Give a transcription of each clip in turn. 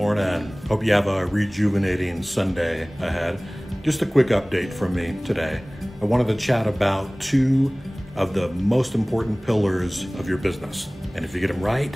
morning. Hope you have a rejuvenating Sunday ahead. Just a quick update from me today. I wanted to chat about two of the most important pillars of your business. And if you get them right,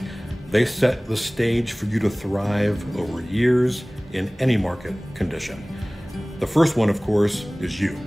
they set the stage for you to thrive over years in any market condition. The first one, of course, is you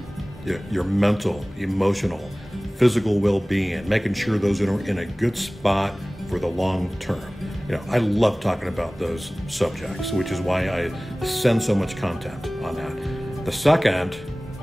your mental, emotional, physical well being, making sure those are in a good spot for the long term. You know, I love talking about those subjects, which is why I send so much content on that. The second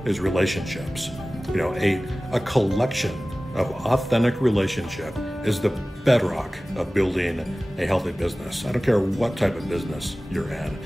is relationships. You know, a, a collection of authentic relationship is the bedrock of building a healthy business. I don't care what type of business you're in.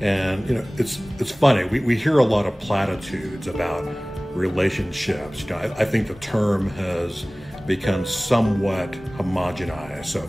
And you know, it's it's funny. We, we hear a lot of platitudes about relationships. You know, I, I think the term has become somewhat homogenized. So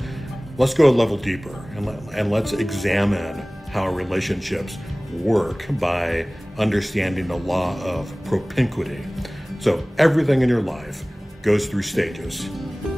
let's go a level deeper and, let, and let's examine how relationships work by understanding the law of propinquity. So everything in your life goes through stages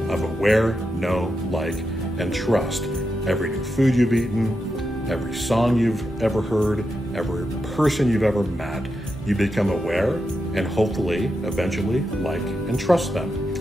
of aware, know, like, and trust. Every new food you've eaten, every song you've ever heard, every person you've ever met, you become aware and hopefully eventually like and trust them.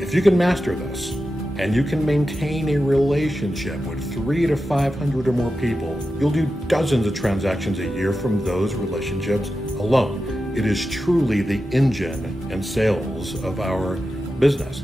If you can master this and you can maintain a relationship with three to 500 or more people, you'll do dozens of transactions a year from those relationships alone. It is truly the engine and sales of our business.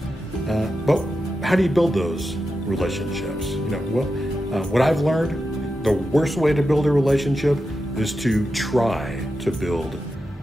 Uh, but how do you build those relationships? You know, what, uh, what I've learned, the worst way to build a relationship is to try to build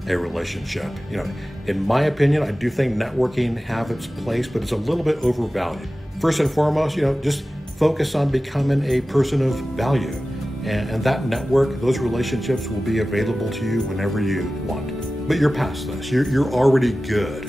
a relationship. You know, in my opinion, I do think networking have its place, but it's a little bit overvalued. First and foremost, you know, just focus on becoming a person of value. And, and that network, those relationships will be available to you whenever you want. But you're past this. You're, you're already good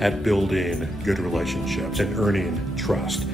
at building good relationships and earning trust.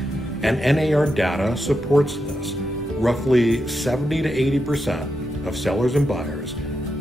And NAR data supports this. Roughly 70 to 80% of sellers and buyers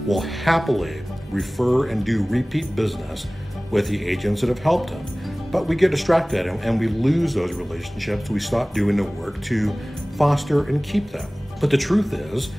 will happily refer and do repeat business with the agents that have helped them. But we get distracted and, and we lose those relationships. We stop doing the work to foster and keep them. But the truth is,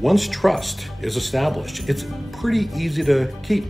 once trust is established, it's pretty easy to keep.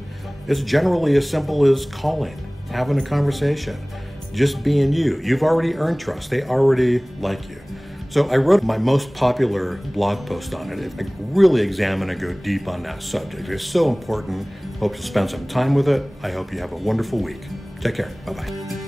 It's generally as simple as calling, having a conversation, just being you. You've already earned trust, they already like you. So I wrote my most popular blog post on it. I really examine and go deep on that subject. It's so important. Hope to spend some time with it. I hope you have a wonderful week. Take care. Bye bye.